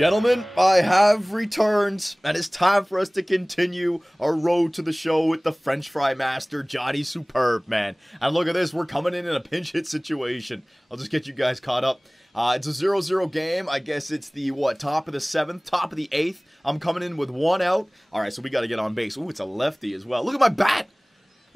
Gentlemen, I have returned, and it's time for us to continue our road to the show with the French fry master, Johnny Superb, man. And look at this, we're coming in in a pinch hit situation. I'll just get you guys caught up. Uh, it's a 0-0 game. I guess it's the, what, top of the 7th, top of the 8th. I'm coming in with one out. All right, so we got to get on base. Ooh, it's a lefty as well. Look at my bat.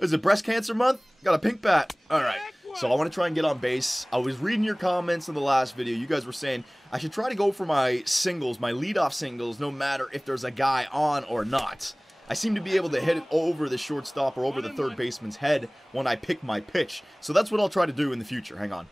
Is it breast cancer month? Got a pink bat. All right. So I want to try and get on base. I was reading your comments in the last video. You guys were saying I should try to go for my singles, my leadoff singles, no matter if there's a guy on or not. I seem to be able to hit it over the shortstop or over the third baseman's head when I pick my pitch. So that's what I'll try to do in the future. Hang on.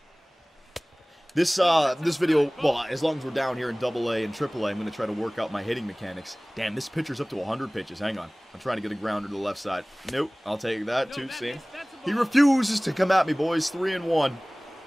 This uh, this video, well, as long as we're down here in Double A and Triple A, I'm going to try to work out my hitting mechanics. Damn, this pitcher's up to 100 pitches. Hang on. I'm trying to get a grounder to the left side. Nope, I'll take that too. See? He refuses to come at me, boys. Three and one.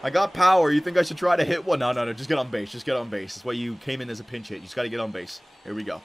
I got power. You think I should try to hit one? No, no, no. Just get on base. Just get on base. That's why you came in as a pinch hit. You just got to get on base. Here we go.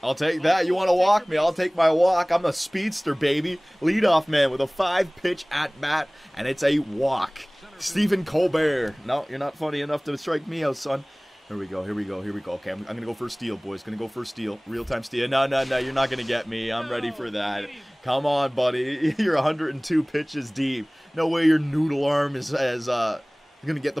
I'll take that. You want to walk me? I'll take my walk. I'm a speedster, baby. Leadoff man with a five-pitch at-bat, and it's a walk. Stephen Colbert. No, you're not funny enough to strike me out, son. Here we go, here we go, here we go. Okay, I'm, I'm going to go for a steal, boys. Going to go for a steal. Real-time steal. No, no, no, you're not going to get me. I'm ready for that. Come on, buddy. You're 102 pitches deep. No way your noodle arm is as, uh, going to get the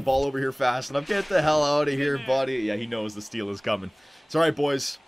ball over here fast enough. Get the hell out of here, buddy. Yeah, he knows the steal is coming. It's all right, boys.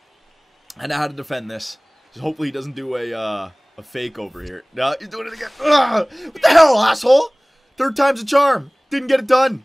I know how to defend this. Just hopefully he doesn't do a, uh, a fake over here. No, he's doing it again. Ugh! What the hell, asshole? Third time's a charm. Didn't get it done.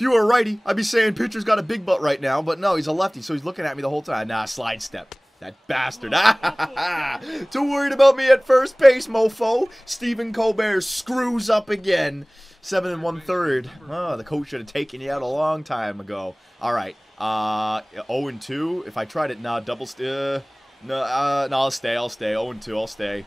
If you were a righty, I'd be saying pitcher's got a big butt right now, but no, he's a lefty, so he's looking at me the whole time. Nah, slide step. That bastard. Too worried about me at first base, mofo. Stephen Colbert screws up again. Seven and one third. Oh, the coach should have taken you out a long time ago. All right. Uh, 0 and 2. If I tried it, nah, double. Uh, no, uh, no, I'll stay. I'll stay. 0 and 2. I'll stay.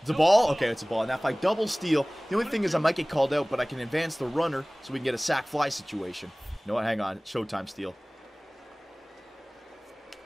It's a ball? Okay, it's a ball. Now, if I double steal, the only thing is I might get called out, but I can advance the runner so we can get a sac fly situation. You know what? Hang on. Showtime steal.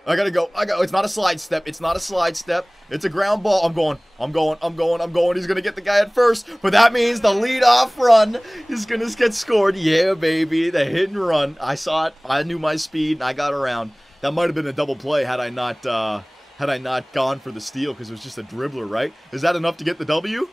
I gotta go. I go. It's not a slide step. It's not a slide step. It's a ground ball. I'm going. I'm going. I'm going. I'm going. He's gonna get the guy at first. But that means the lead-off run is gonna get scored. Yeah, baby. The hit and run. I saw it. I knew my speed, and I got around. That might have been a double play had I not uh, had I not gone for the steal because it was just a dribbler, right? Is that enough to get the W?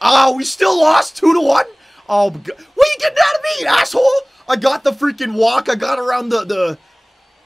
Oh, we still lost two to one. Oh, what are you getting out of me, asshole? I got the freaking walk. I got around the the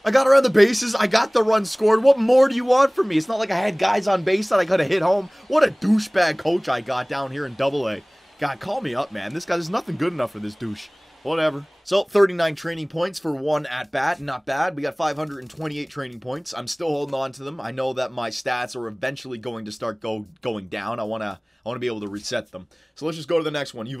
I got around the bases. I got the run scored. What more do you want from me? It's not like I had guys on base that I could have hit home. What a douchebag coach I got down here in Double A. God, call me up, man. This guy is nothing good enough for this douche. Whatever. So, 39 training points for one at-bat. Not bad. We got 528 training points. I'm still holding on to them. I know that my stats are eventually going to start go going down. I want to I want to be able to reset them. So let's just go to the next one. You've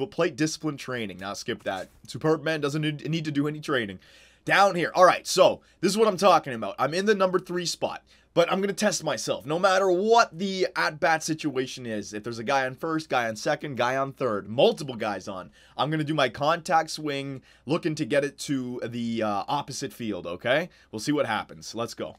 a plate discipline training. Now skip that. Superb man doesn't need to do any training down here. All right, so this is what I'm talking about. I'm in the number three spot, but I'm going to test myself. No matter what the at-bat situation is, if there's a guy on first, guy on second, guy on third, multiple guys on, I'm going to do my contact swing, looking to get it to the uh, opposite field, okay? We'll see what happens. Let's go.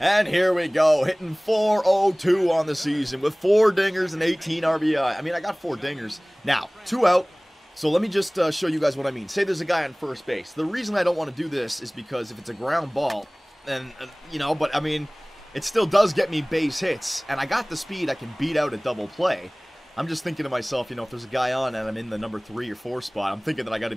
And here we go, hitting 402 on the season with four dingers and 18 RBI. I mean, I got four dingers. Now, two out, so let me just uh, show you guys what I mean. Say there's a guy on first base. The reason I don't want to do this is because if it's a ground ball, and, uh, you know, but I mean, it still does get me base hits. And I got the speed, I can beat out a double play. I'm just thinking to myself, you know, if there's a guy on and I'm in the number three or four spot, I'm thinking that I got to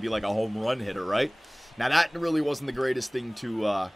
be like a home run hitter, right? Now, that really wasn't the greatest thing to, uh,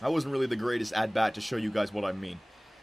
that wasn't really the greatest at-bat to show you guys what I mean.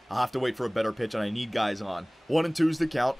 I'll have to wait for a better pitch, and I need guys on. One and two's the count.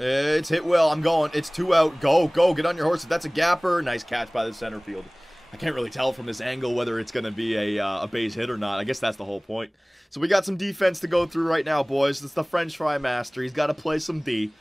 It's hit well. I'm going. It's two out. Go, go. Get on your horse. That's a gapper. Nice catch by the center field. I can't really tell from this angle whether it's going to be a, uh, a base hit or not. I guess that's the whole point. So we got some defense to go through right now, boys. It's the French fry master. He's got to play some D.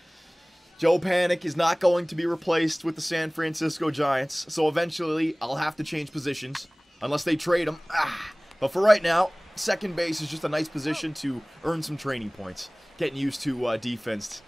Joe Panik is not going to be replaced with the San Francisco Giants. So eventually, I'll have to change positions. Unless they trade him. Ah. But for right now, second base is just a nice position to earn some training points. Getting used to uh, defense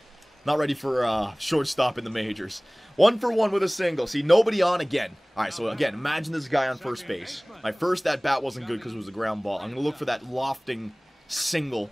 not ready for uh, shortstop in the majors. One for one with a single. See, nobody on again. All right, so again, imagine this guy on first base. My first at-bat wasn't good because it was a ground ball. I'm going to look for that lofting single.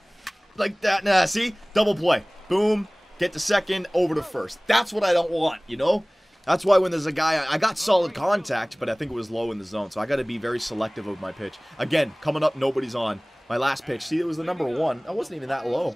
Like that. Nah, see? Double play. Boom. Get to second, over to first. That's what I don't want, you know? That's why when there's a guy, I got solid contact, but I think it was low in the zone. So I got to be very selective of my pitch. Again, coming up, nobody's on. My last pitch, see, it was the number one. I wasn't even that low.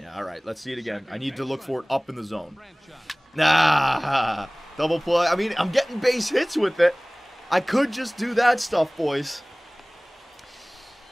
Yeah, all right, let's see it again. I need to look for it up in the zone. Nah, double play. I mean, I'm getting base hits with it. I could just do that stuff, boys.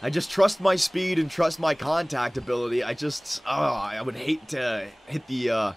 I just trust my speed and trust my contact ability. I just, oh, I would hate to hit the, uh,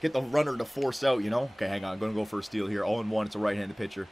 get the runner to force out, you know? Okay, hang on. I'm going to go for a steal here. 0-1. It's a right-handed pitcher.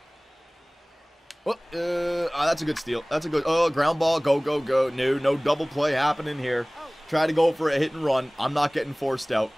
Oh, uh, oh, that's a good steal. That's a good, oh, ground ball. Go, go, go. No, no double play happening here. Try to go for a hit and run. I'm not getting forced out.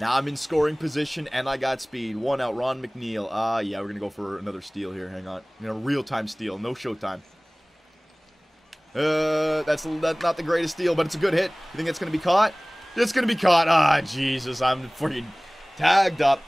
Now I'm in scoring position and I got speed. One out, Ron McNeil. Ah, uh, yeah, we're going to go for another steal here. Hang on. You know, real-time steal. No showtime. Uh, that's, not the greatest steal, but it's a good hit. You think it's going to be caught? It's going to be caught. Ah, Jesus. I'm freaking tagged up.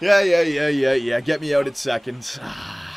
Yeah, yeah, yeah, yeah, yeah. Get me out at seconds.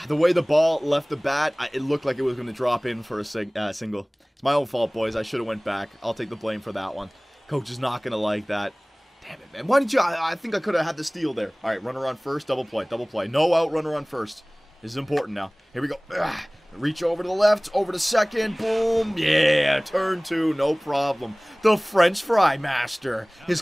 the way the ball left the bat, I, it looked like it was going to drop in for a sing, uh, single. It's my own fault, boys. I should have went back. I'll take the blame for that one. Coach is not going to like that. Damn it, man. Why didn't you? I, I think I could have had the steal there. All right, runner on first, double play, double play. No out, runner on first. This is important now. Here we go. Ugh. Reach over to the left, over to second. Boom. Yeah, turn two, no problem. The French fry master. His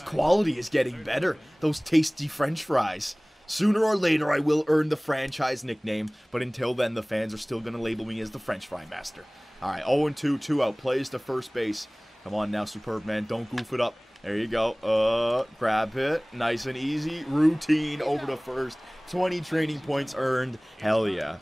quality is getting better. Those tasty French fries. Sooner or later, I will earn the franchise nickname, but until then, the fans are still going to label me as the French fry master. All right, 0-2, two out. Plays to first base. Come on now, superb man. Don't goof it up. There you go. Uh, grab it. Nice and easy. Routine over to first. 20 training points earned. Hell yeah.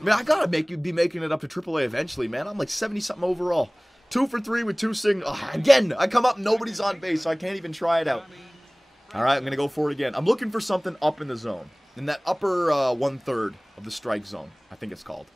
I mean, I gotta make you be making it up to AAA eventually, man. I'm like 70-something overall. Two for three with two sing. Oh, again, I come up, nobody's on base, so I can't even try it out. All right, I'm going to go for it again. I'm looking for something up in the zone. In that upper uh, one-third of the strike zone, I think it's called.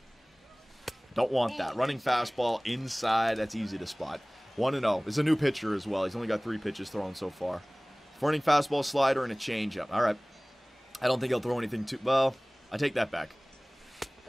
Don't want that. Running fastball inside, that's easy to spot. 1 0. Is a new pitcher as well. He's only got three pitches thrown so far. Running fastball, slider, and a changeup. All right. I don't think he'll throw anything too. Well, I take that back.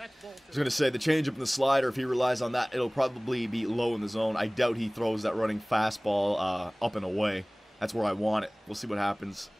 I was going to say the changeup and the slider, if he relies on that, it'll probably be low in the zone. I doubt he throws that running fastball uh, up and away. That's where I want it. We'll see what happens.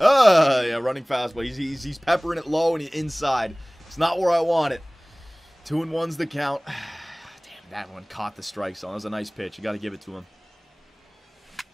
Ah, yeah, running fastball. He's, he's, he's peppering it low and inside. It's not where I want it. Two and one's the count. Damn, that one caught the strike zone. That was a nice pitch. You got to give it to him.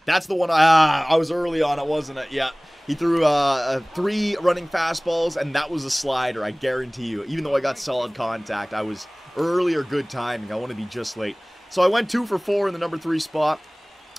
That's the one I, ah, I was early on it, wasn't it? Yeah. He threw uh, uh, three running fastballs, and that was a slider, I guarantee you. Even though I got solid contact, I was early or good timing. I want to be just late. So I went two for four in the number three spot.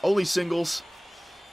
Only singles.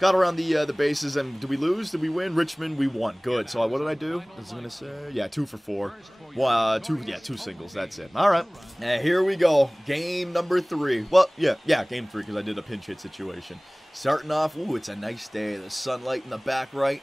Got around the uh, the bases, and did we lose? Did we win? Richmond, we won. Good. So what did I do? I was gonna say, yeah, two for four. Well, uh, two, yeah, two singles. That's it. All right. And here we go. Game number three. Well, yeah, yeah, game three because I did a pinch hit situation. Starting off. Ooh, it's a nice day. The sunlight in the back right,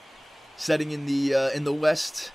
setting in the uh, in the west.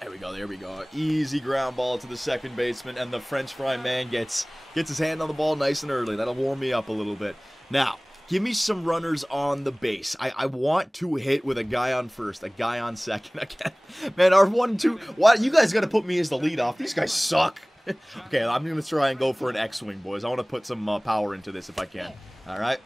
There we go, there we go. Easy ground ball to the second baseman, and the French fry man gets gets his hand on the ball nice and early. That'll warm me up a little bit. Now, Give me some runners on the base. I, I want to hit with a guy on first, a guy on second. Again, man, our one, two. Why you guys got to put me as the leadoff? These guys suck. okay, I'm gonna try and go for an X-swing, boys. I want to put some uh, power into this if I can. All right.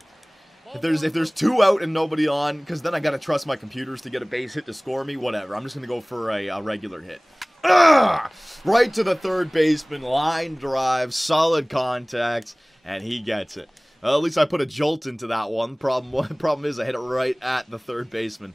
If there's if there's two out and nobody on, because then I gotta trust my computers to get a base hit to score me. Whatever. I'm just gonna go for a, a regular hit. Ah! Right to the third baseman, line drive, solid contact, and he gets it. Well, at least I put a jolt into that one. Problem problem is I hit it right at the third baseman.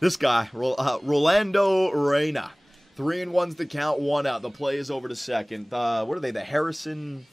This guy, uh, Rolando Reyna. Three and one's the count, one out. The play is over to second. Uh, what are they? The Harrison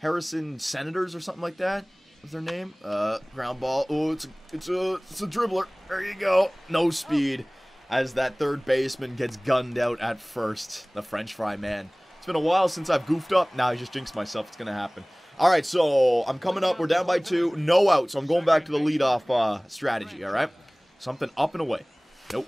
Harrison Senators or something like that? What's their name? Uh, ground ball. Oh, it's a, it's a it's a dribbler. There you go. No speed. As that third baseman gets gunned out at first. The French fry man. It's been a while since I've goofed up. Now I just jinxed myself. It's gonna happen. All right, so I'm coming up. We're down by two. No out, so I'm going back to the leadoff uh, strategy, all right? Something up and away. Nope.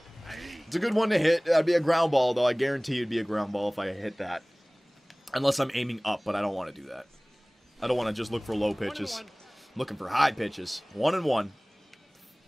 It's a good one to hit. That'd be a ground ball, though. I guarantee it'd be a ground ball if I hit that. Unless I'm aiming up, but I don't want to do that. I don't want to just look for low pitches. I'm looking for high pitches. One and one.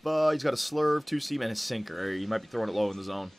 Uh, he's got a slurve, two seam, and a sinker. He might be throwing it low in the zone.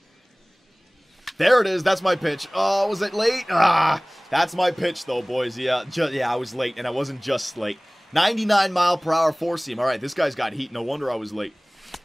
There it is. That's my pitch. Oh, was it late? Ah, that's my pitch, though, boys. Yeah, just, yeah, I was late, and I wasn't just late. 99 mile per hour four seam. All right, this guy's got heat. No wonder I was late.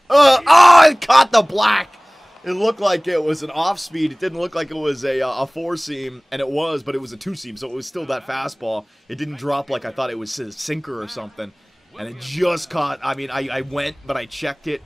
Uh, oh, I caught the black. it looked like it was an off speed. It didn't look like it was a, uh, a four seam, and it was, but it was a two seam, so it was still that fastball. It didn't drop like I thought it was a sinker or something, and it just caught. I mean, I, I went, but I checked it.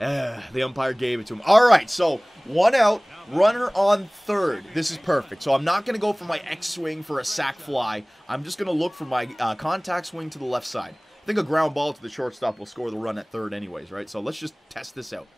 Uh, the umpire gave it to him. All right, so one out, runner on third. This is perfect. So I'm not going to go for my X swing for a sac fly. I'm just going to look for my uh, contact swing to the left side. I think a ground ball to the shortstop will score the run at third anyways, right? So let's just test this out.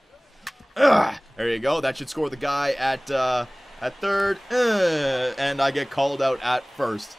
Ugh, there you go. That should score the guy at uh, at third. Uh, and I get called out at first.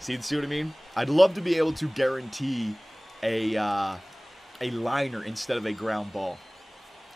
See, see what I mean? I'd love to be able to guarantee a uh, a liner instead of a ground ball.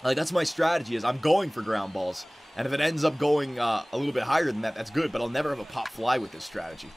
Like that's my strategy is I'm going for ground balls. And if it ends up going uh, a little bit higher than that, that's good. But I'll never have a pop fly with this strategy.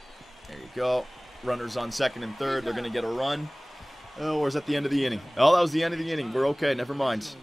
There you go. Runners on second and third. They're going to get a run. Oh, or is that the end of the inning? Oh, that was the end of the inning. We're okay. Never mind.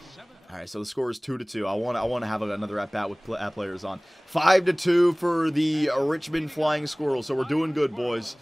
All right, so the score is two to two. I want I want to have another at bat with pl at players on. Five to two for the Richmond Flying Squirrels. So we're doing good, boys.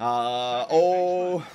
Uh oh,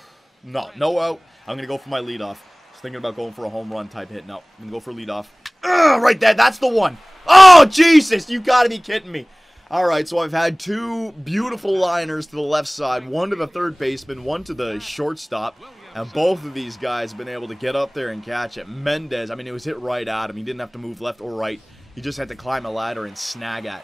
no, no out. I'm gonna go for my leadoff. Thinking about going for a home run type hit. No, I'm gonna go for leadoff. Ugh, right there, that's the one. Oh Jesus, you gotta be kidding me. All right, so I've had two beautiful liners to the left side, one to the third baseman, one to the shortstop. And both of these guys have been able to get up there and catch it. Mendez, I mean, it was hit right at him. He didn't have to move left or right. He just had to climb a ladder and snag at.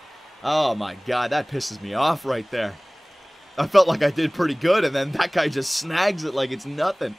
Oh, my God. That pisses me off right there. I felt like I did pretty good, and then that guy just snags it like it's nothing.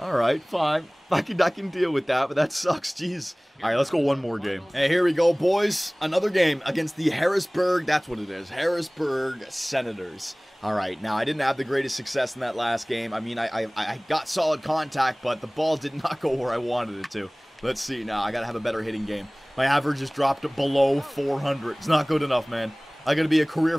All right, fine. I can, I can deal with that, but that sucks. Jeez. All right, let's go one more game. Hey, here we go, boys. Another game against the Harrisburg, that's what it is, Harrisburg Senators. All right, now I didn't have the greatest success in that last game. I mean, I, I, I got solid contact, but the ball did not go where I wanted it to. Let's see now. I got to have a better hitting game. My average has dropped below 400. It's not good enough, man. I got to be a career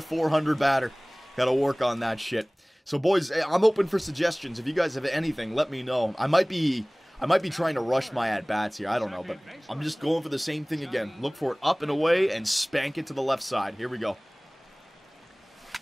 400 batter. Got to work on that shit. So, boys, eh, I'm open for suggestions. If you guys have anything, let me know. I might be... I might be trying to rush my at-bats here. I don't know, but I'm just going for the same thing again. Look for it up and away and spank it to the left side. Here we go.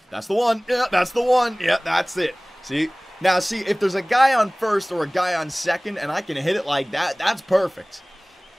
That's the one. Yeah, that's the one. Yeah, that's it. See? Now, see, if there's a guy on first or a guy on second and I can hit it like that, that's perfect.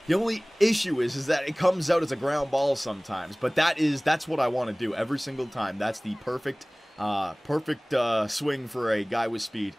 The only issue is, is that it comes out as a ground ball sometimes. But that is, that's what I want to do every single time. That's the perfect, uh, perfect uh, swing for a guy with speed.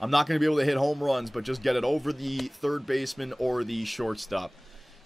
I'm not going to be able to hit home runs, but just get it over the third baseman or the shortstop.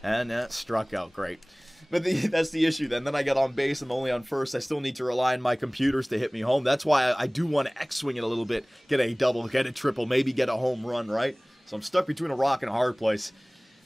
And that struck out great. But the, that's the issue then. Then I get on base. I'm only on first. I still need to rely on my computers to hit me home. That's why I, I do want to X-swing it a little bit. Get a double, get a triple, maybe get a home run, right? So I'm stuck between a rock and a hard place.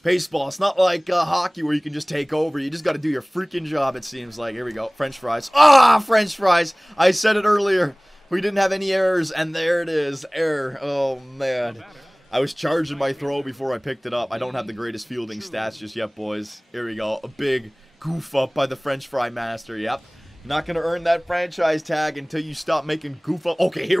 Baseball, it's not like uh, hockey where you can just take over. You just got to do your freaking job, it seems like. Here we go. French fries. Ah, French fries. I said it earlier. We didn't have any errors, and there it is. Error. Oh, man. I was charging my throw before I picked it up. I don't have the greatest fielding stats just yet, boys. Here we go. A big goof up by the French fry master. Yep. Not going to earn that franchise tag until you stop making goof up. Okay, here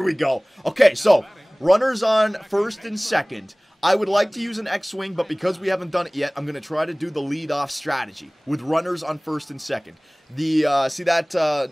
we go. Okay, so runners on first and second. I would like to use an X-Swing, but because we haven't done it yet, I'm going to try to do the lead-off strategy with runners on first and second. The, uh, see that, uh,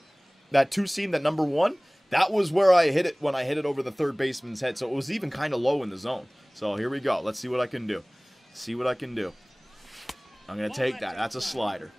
that two-seam, that number one? That was where I hit it when I hit it over the third baseman's head, so it was even kind of low in the zone. So here we go. Let's see what I can do. See what I can do. I'm going to take that. That's a slider.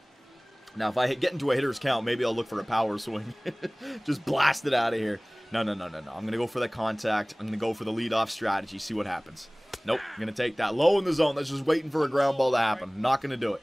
Now, if I get into a hitter's count, maybe I'll look for a power swing. Just blast it out of here. No, no, no, no, no. I'm going to go for that contact. I'm going to go for the leadoff strategy. See what happens. Nope. I'm going to take that low in the zone. That's just waiting for a ground ball to happen. Not going to do it.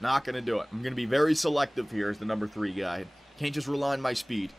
Not going to do it. I'm going to be very selective here as the number three guy. Can't just rely on my speed.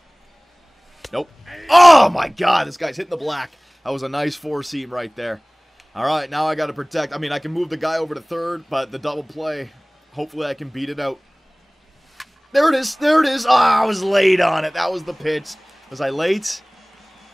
Nope. Oh, my God. This guy's hitting the black. That was a nice four seam right there. All right, now I got to protect. I mean, I can move the guy over to third, but the double play, hopefully I can beat it out. There it is. There it is. Oh, I was late on it. That was the pitch. Was I late?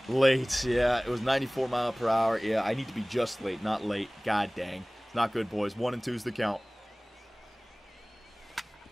Late. Yeah, it was 94 mile per hour. Yeah, I need to be just late, not late. God dang. It's Not good, boys. One and two's the count.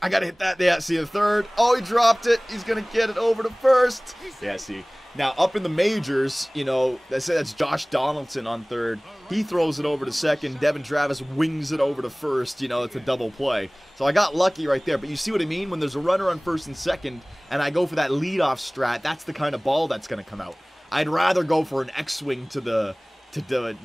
I got to hit that. Yeah, see the third. Oh, he dropped it. He's to get it over to first. Yeah, see. Now, up in the majors, you know, say that's Josh Donaldson on third. He throws it over to second. Devon Travis wings it over to first. You know, it's a double play. So I got lucky right there. But you see what I mean? When there's a runner on first and second, and I go for that leadoff strat, that's the kind of ball that's to come out. I'd rather go for an X-swing to the to the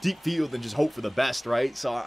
deep field than just hope for the best, right? So,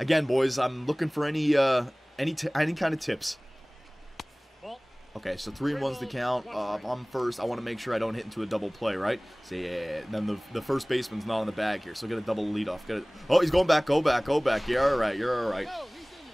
again, boys, I'm looking for any uh, Any any kind of tips? Okay, so three and one's the count. Uh, I'm first. I want to make sure I don't hit into a double play, right? So yeah, then the the first baseman's not on the bag here, so get a double lead off. Get it. Oh, he's going back. Go back. Go back. You're all right. You're all right.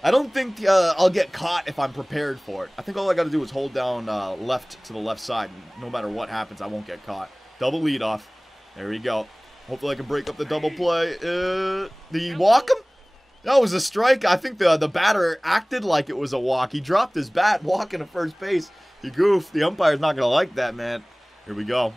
I don't think uh, I'll get caught if I'm prepared for it. I think all I got to do is hold down uh, left to the left side. No matter what happens, I won't get caught. Double lead off. There we go. Hopefully I can break up the double play. Uh, did he walk? That was a strike. I think the the batter acted like it was a walk. He dropped his bat walking to first base. You goof. The umpire's not going to like that, man. Here we go.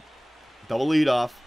Double lead off.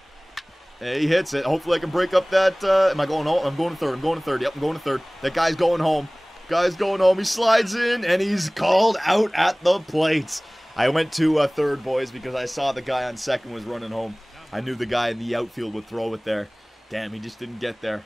He hits it. Hopefully I can break up that. Uh, am I going home? I'm going to third. I'm going to third. Yep, I'm going to third. That guy's going home. Guy's going home. He slides in, and he's called out at the plate. I went to uh, third, boys, because I saw the guy on second was running home. I knew the guy in the outfield would throw it there. Damn, he just didn't get there.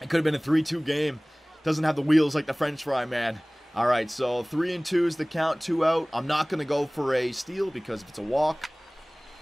It could have been a 3-2 game. Doesn't have the wheels like the French fry, man. All right, so three and two is the count, two out. I'm not going to go for a steal because if it's a walk,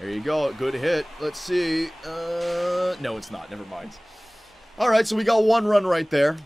there you go. Good hit. Let's see. Uh, no, it's not. Never mind. All right, so we got one run right there.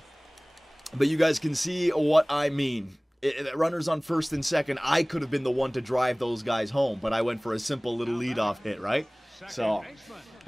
But you guys can see what I mean. It, it, runners on first and second, I could have been the one to drive those guys home, but I went for a simple little leadoff hit, right? So,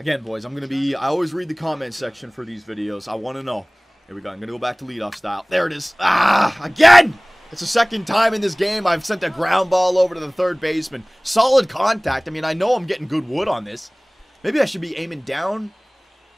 again, boys, I'm going to be... I always read the comment section for these videos. I want to know. Here we go. I'm going to go back to leadoff style. There it is. Ah, again! It's the second time in this game I've sent a ground ball over to the third baseman. Solid contact. I mean, I know I'm getting good wood on this. Maybe I should be aiming down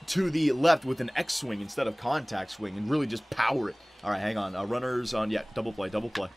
to the left with an X swing instead of contact swing and really just power it. All right, hang on. Uh, runners on, yeah, double play, double play.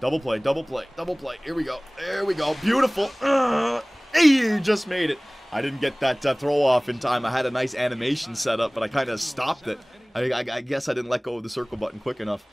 Double play, double play, double play. Here we go. There we go. Beautiful. Uh, hey, just made it. I didn't get that uh, throw off in time. I had a nice animation set up, but I kind of stopped it. I, I, I guess I didn't let go of the circle button quick enough.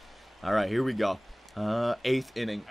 All right, here we go. Uh, eighth inning.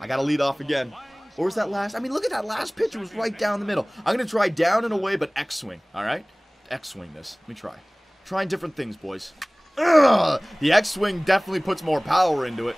I got to lead off again. Or was that last? I mean, look at that last pitch. It was right down the middle. I'm going to try down and away, but X swing. All right? X swing this. Let me try. Trying different things, boys. Ugh! The X swing definitely puts more power into it.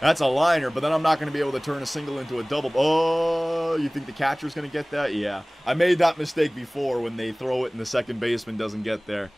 That's a liner, but then I'm not going to be able to turn a single into a double. Oh, you think the catcher's going to get that? Yeah. I made that mistake before when they throw it and the second baseman doesn't get there.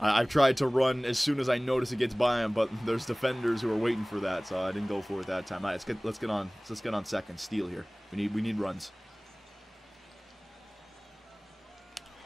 I, have tried to run as soon as I notice it gets by him, but there's defenders who are waiting for that, so I didn't go for it that time. All right, let's get let's get on let's get on second steal here. We need we need runs.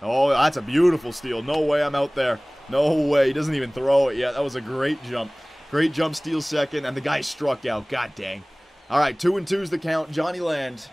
Oh, that's a beautiful steal. No way I'm out there. No way. He doesn't even throw it yet. That was a great jump. Great jump, steal second, and the guy struck out. God dang. All right, two and two's the count. Johnny Land.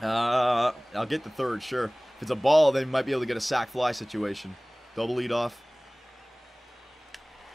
Uh, I'll get the third, sure. If it's a ball, then we might be able to get a sac fly situation. Double lead off.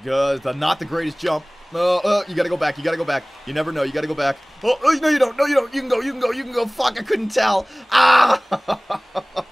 Good. The, not the greatest jump. Oh, uh, you gotta go back. You gotta go back. You never know. You gotta go back. Oh, oh, no, you don't. No, you don't. You can go. You can go. You can go. Fuck, I couldn't tell. Ah!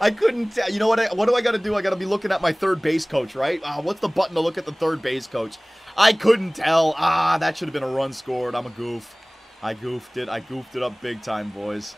I couldn't tell. You know what? I, what do I gotta do? I gotta be looking at my third base coach, right? Uh, what's the button to look at the third base coach? I couldn't tell. Ah, that should have been a run scored. I'm a goof. I goofed it. I goofed it up big time, boys.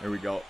Here we go.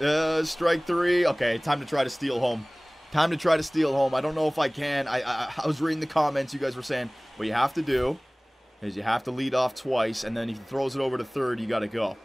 Uh, strike three. Okay, time to try to steal home. Time to try to steal home. I don't know if I can. I, I, I was reading the comments. You guys were saying what you have to do is you have to lead off twice, and then if he throws it over to third, you got to go.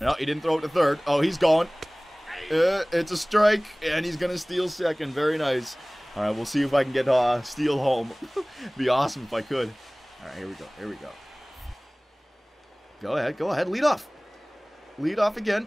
No, he didn't throw it to third. Oh, he's. Uh, it's a strike, and he's going to steal second. Very nice. All right, we'll see if I can get uh, steal home. Be awesome if I could. All right, here we go. Here we go. Go ahead. Go ahead. Lead off. Lead off again.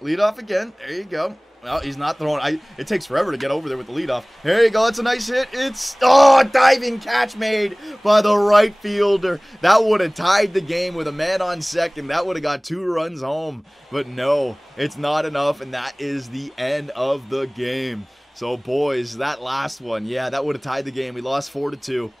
Lead off again. There you go. Well, he's not throwing. I. It takes forever to get over there with the lead off. There you go. That's a nice hit. It's oh, diving catch made by the right fielder. That would have tied the game with a man on second. That would have got two runs home. But no, it's not enough, and that is the end of the game. So boys, that last one, yeah, that would have tied the game. We lost four to two.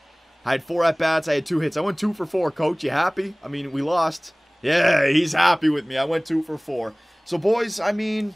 I had four at bats. I had two hits. I went two for four. Coach, you happy? I mean, we lost. Yeah, he's happy with me. I went two for four. So, boys, I mean,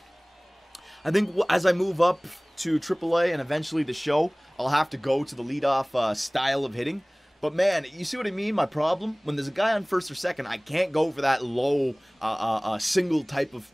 I think as I move up to AAA and eventually the show, I'll have to go to the leadoff uh, style of hitting. But man, you see what I mean? My problem when there's a guy on first or second, I can't go for that low uh, uh, uh single type of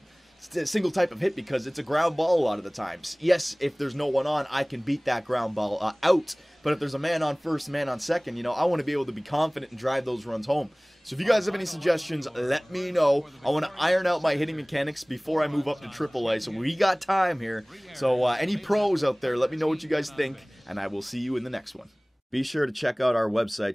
single type of hit because it's a ground ball a lot of the times. Yes, if there's no one on, I can beat that ground ball uh, out. But if there's a man on first, man on second, you know, I want to be able to be confident and drive those runs home. So if you guys have any suggestions, let me know. I want to iron out my hitting mechanics before I move up to AAA. So we got time here. So uh, any pros out there, let me know what you guys think, and I will see you in the next one. Be sure to check out our website,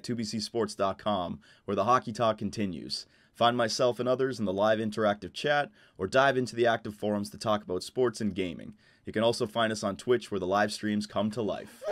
2bcsports.com, where the hockey talk continues. Find myself and others in the live interactive chat, or dive into the active forums to talk about sports and gaming. You can also find us on Twitch, where the live streams come to life.